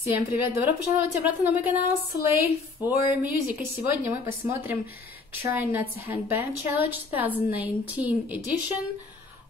Всем привет! Добро пожаловать обратно на мой канал Slave for Music. И сегодня мы посмотрим Try Not to Handband Challenge 2019 Edition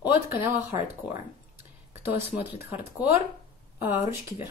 от канала Hardcore. Кто смотрит Hardcore, а, ручки вверх.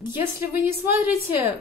Если вы не смотрите,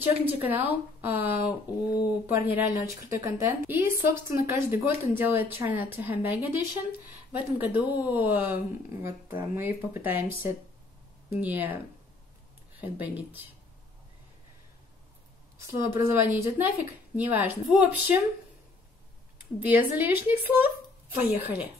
чекните канал, а, у парня реально очень крутой контент. И, собственно, каждый год он делает Try Not to Handbang Edition. В этом году а, вот мы попытаемся не хедбэнгить. Слово образование идет нафиг, неважно. В общем, без лишних слов, поехали!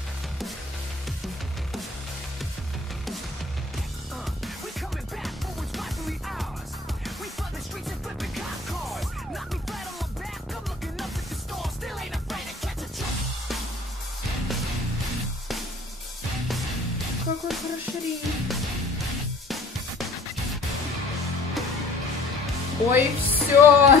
Ой, все.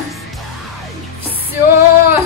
Все.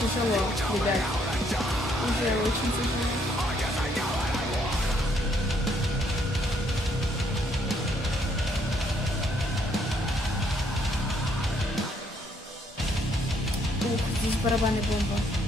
Тяжело, ребят. Уже очень тяжело. Здесь барабаны бомба.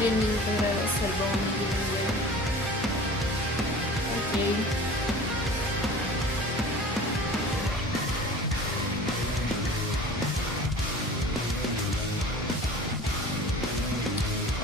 Блин, мне не понравился альбом Окей.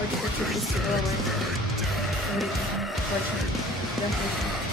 Очень хочу фестиваль. Очень. Я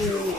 хочу.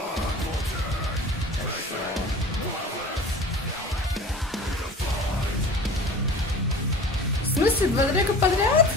В смысле, два трека подряд?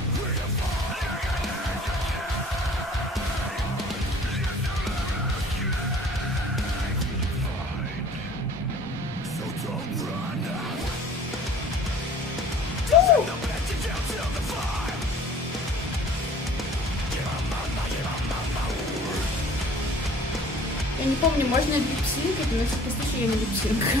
Я не помню, можно ли липсинкать, но в всяком случае я не липсинка.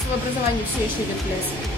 Свое образование все еще идет в лес.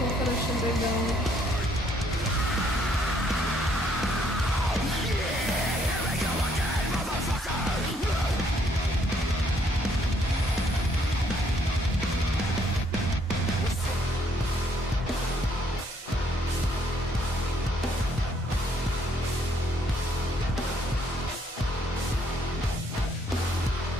Был хороший бэкграунд.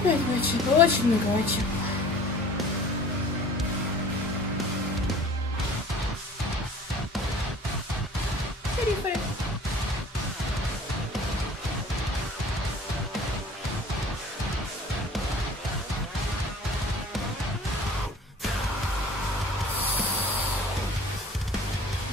Опять мальчик, очень много мальчик.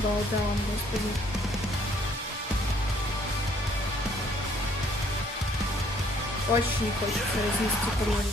Балдаун, господи. Очень не хочется разнести морю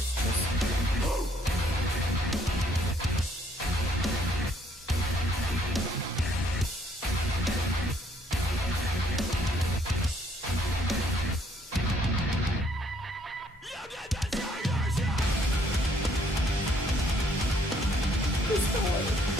сейчас.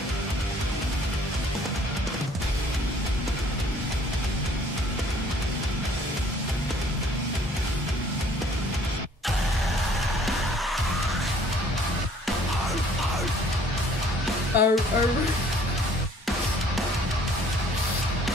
Ар, ар.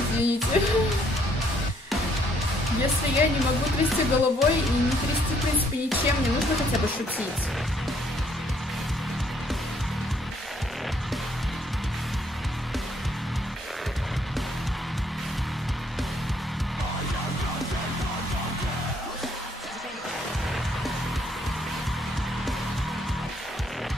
Извините. Если я не могу трясти головой и не трясти, в принципе, ничем, мне нужно хотя бы шутить.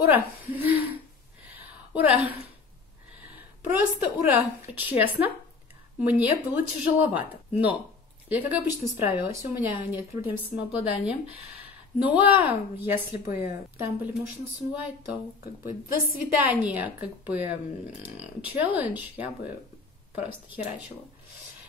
Ура! Ура! Просто ура! Честно, мне было тяжеловато, но я, как обычно, справилась, у меня нет проблем с самообладанием. Но если бы там были Motion Sunlight, то как бы до свидания, как бы челлендж я бы просто херачила.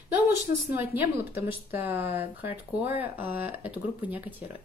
Но Motion Sunlight не было, потому что Hardcore э, эту группу не котирует.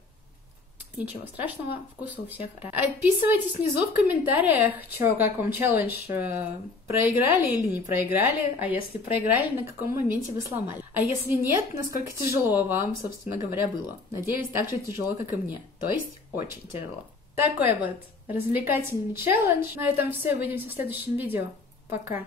Ничего страшного, вкусы у всех разные. Отписывайтесь внизу в комментариях, что, как вам челлендж, э, проиграли или не проиграли, а если проиграли, на каком моменте вы сломали. А если нет, насколько тяжело вам, собственно говоря, было. Надеюсь, так же тяжело, как и мне, то есть очень тяжело. Такой вот развлекательный челлендж. На этом все, увидимся в следующем видео. Пока.